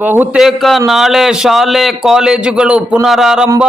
ಬಹುತೇಕ ನಾಳೆ ಶಾಲೆ, ಕಾಲೇಜುಗಳು ಪುನರಾರಂಭ.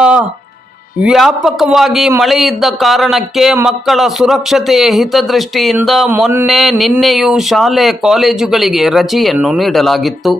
ವ್ಯಾಪಕವಾಗಿ ಮಳೆಯಿದ್ದ ಕಾರಣಕ್ಕೆ ಮಕ್ಕಳ ಸುರಕ್ಷತೆಯ ಹಿತದೃಷ್ಟಿಯಿಂದ ಮೊನ್ನೆ ನಿನ್ನೆಯೂ ಶಾಲೆ, ಕಾಲೇಜುಗಳಿಗೆ ರಜೆಯನ್ನು ನೀಡಲಾಗಿತ್ತು.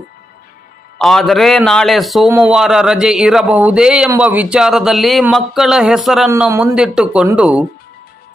ಆದರೆ ನಾಳೆ ಸೋಮವಾರ ರಜೆ ಇರಬಹುದೇ ಎಂಬ ವಿಚಾರದಲ್ಲಿ ಮಕ್ಕಳ ಹೆಸರನ್ನು ಮುಂದಿಟ್ಟುಕೊಂಡು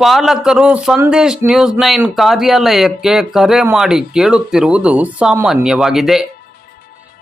ಪಾಲಕರು ಸಂದೇಶ್ ನ್ಯೂಸ್ ನೈನ್ ಕಾರ್ಯಾಲಯಕ್ಕೆ ಕರೆ ಮಾಡಿ ಕೇಳುತ್ತಿರುವುದು ಸಾಮಾನ್ಯವಾಗಿದೆ.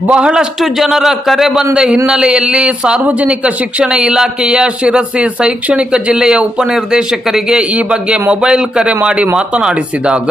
ಬಹಳಷ್ಟು ಜನರ ಕರೆ ಬಂದ ಹಿನ್ನೆಲೆಯಲ್ಲಿ ಸಾರ್ವಜನಿಕ ಶಿಕ್ಷಣ ಇಲಾಖೆಯ ಶಿರಸಿ ಶೈಕ್ಷಣಿಕ ಜಿಲ್ಲೆಯ ಉಪನಿರ್ದೇಶಕರಿಗೆ ಈ ಬಗ್ಗೆ ಮೊಬೈಲ್ ಕರೆ ಮಾಡಿ ಮಾತನಾಡಿಸಿದಾಗ,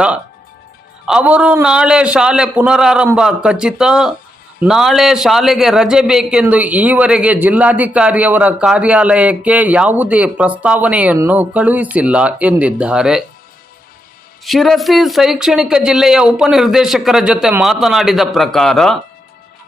ಅವರು ನಾಳೆ ಶಾಲೆ ಪುನರಾರಂಭ ಖಚಿತ, ನಾಳೆ ಶಾಲೆಗೆ ರಜೆ ಬೇಕೆಂದು ಈವರೆಗೆ ಜಿಲ್ಲಾಧಿಕಾರಿಯವರ ಕಾರ್ಯಾಲಯಕ್ಕೆ ಯಾವುದೇ ಪ್ರಸ್ತಾವನೆಯನ್ನು ಕಳುಹಿಸಿಲ್ಲ ಎಂದಿದ್ದಾರೆ. ಶಿರಸಿ ಶೈಕ್ಷಣಿಕ ಜಿಲ್ಲೆಯ ಉಪನಿರ್ದೇಶಕರ ಜೊತೆ ಮಾತನಾಡಿದ ಪ್ರಕಾರ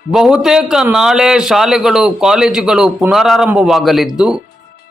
ಬಹುತೇಕ ನಾಳೆ ಶಾಲೆಗಳು, ಕಾಲೇಜುಗಳು ಪುನರಾರಂಭವಾಗಲಿದ್ದು,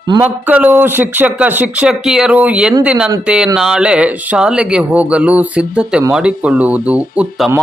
ಮಕ್ಕಳು, ಶಿಕ್ಷಕ, ಶಿಕ್ಷಕಿಯರು ಎಂದಿನಂತೆ ನಾಳೆ ಶಾಲೆಗೆ ಹೋಗಲು ಸಿದ್ಧತೆ ಮಾಡಿಕೊಳ್ಳುವುದು ಉತ್ತಮ.